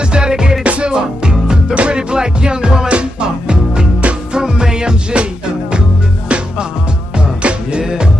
is dedicated to uh, the pretty black young woman uh, from AMG. Uh, yeah.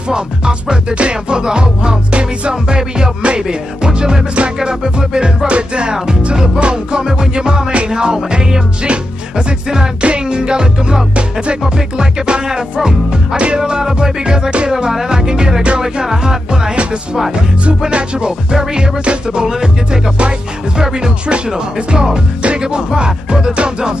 Fum, I'll spread the jam for the whole homes. Give me some, baby, up maybe. Would you let me smack it up and flip it and rub it down to the bone? Call me when your mom ain't home. AMG, a 69 king, I lick 'em low and take my pick like if I had a fro. I get a lot of play because I get a lot, and I can get a girl kinda hot when I hit the spot. Supernatural, very irresistible, and if you take a bite, it's very nutritional. It's called Jiggable Pie for the dum dums.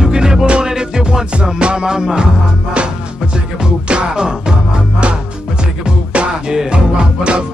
You can nibble on it if you want some. My, my, my, my, my, my Jiggable Pie. Uh, my, my, my, my Jiggable Pie. Yeah. Oh, I love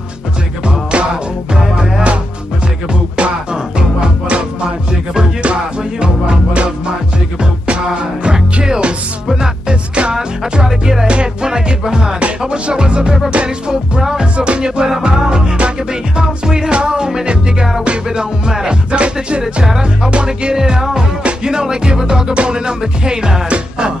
love my Jiggable Pie. Crack kills, but not this kind. I try to get ahead when I get behind. I wish I was a panties full grown, so when you put them on, I can be home sweet home. And if you gotta weave it, don't matter. Forget the chitter chatter, I wanna get it on. You know, like give a dog a bone and I'm the canine. Uh,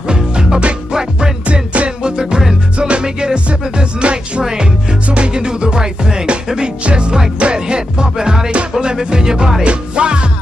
a big black Ren 1010 with a grin. So let me get a sip of this night train, so we can do the right thing and be just like redhead pumping, hottie. But let me feel your body.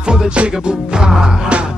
For the jiggable pie,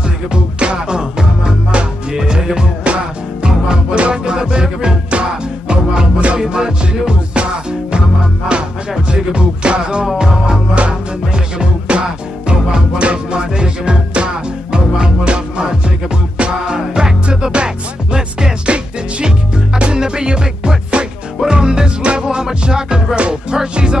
jiggable pie. Uh, my, my, my, yeah. jiggable pie. Oh, I would love my jiggable pie. Oh, I would love my jiggable. My, my, my, I got jiggable pie. My, my, my, jiggable pie. Oh, I would love my jiggable pie. Oh, I would love my jiggable pie. Back to the backs, let's get cheek to cheek. I tend to be a big butt freak, but on this level, I'm a chocolate rebel. Hershey's, I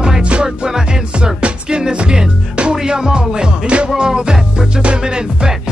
might twerk when I insert. Skin to skin, booty, I'm all in. And you're all that with your feminine fat.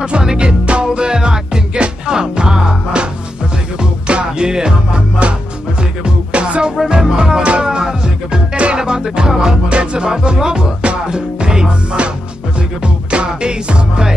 I'm trying to get all that I can get. Uh, jiggable pie. Yeah. So remember, it ain't about the color, it's about the lover. East, East Bay.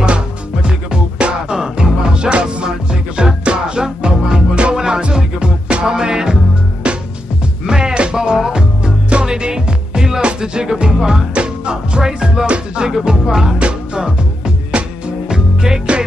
Uh, shots. Going out to my man, Mad Ball, Tony D. He loves the jiggable pie. Uh, Trace loves the jiggable pie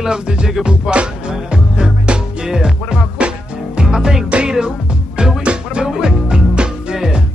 loves the jiggable part. yeah. What about quick? I think they do. Do we? What about do we? Quick? Yeah.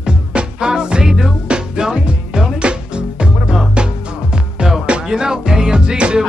How see do? Don't he? Don't he? What about? Uh, no. You know AMG do.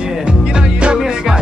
yeah. You know you know nigga.